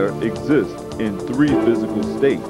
matter exists in three physical states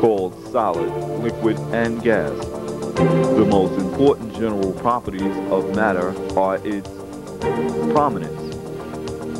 called solid, liquid, and gas. The most important general properties of matter are its prominence,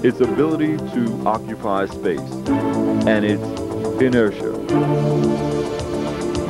its ability to occupy space, and its inertia.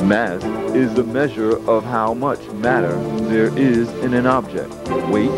Mass is the measure of how much matter there is in an object. Weight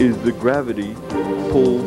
is the gravity pull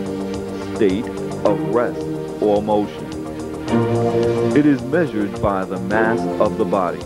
state of rest or motion. It is measured by the mass of the body.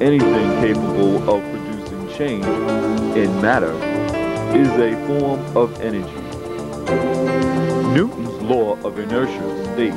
Anything capable of producing change in matter is a form of energy. Newton's law of inertia states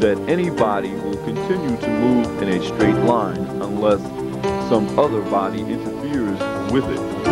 that any body will continue to move in a straight line unless some other body interferes with it.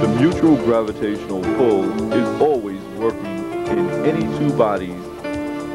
The mutual gravitational pull is always working in any two bodies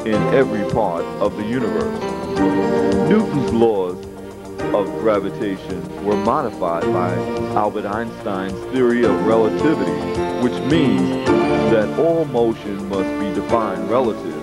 in every part of the universe. Newton's laws of gravitation were modified by Albert Einstein's theory of relativity, which means that all motion must be defined relative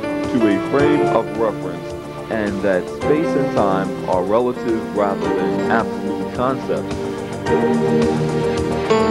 to a frame of reference and that space and time are relative rather than absolute concepts.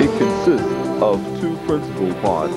It consists of two principal parts,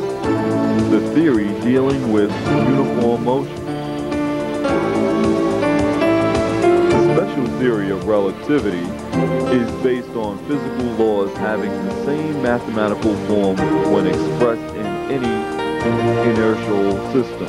the theory dealing with uniform motion. The special theory of relativity is based on physical laws having the same mathematical form when expressed in any inertial system.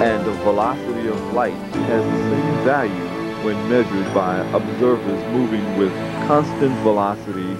And the velocity of light has the same value when measured by observers moving with constant velocity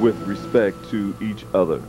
with respect to each other.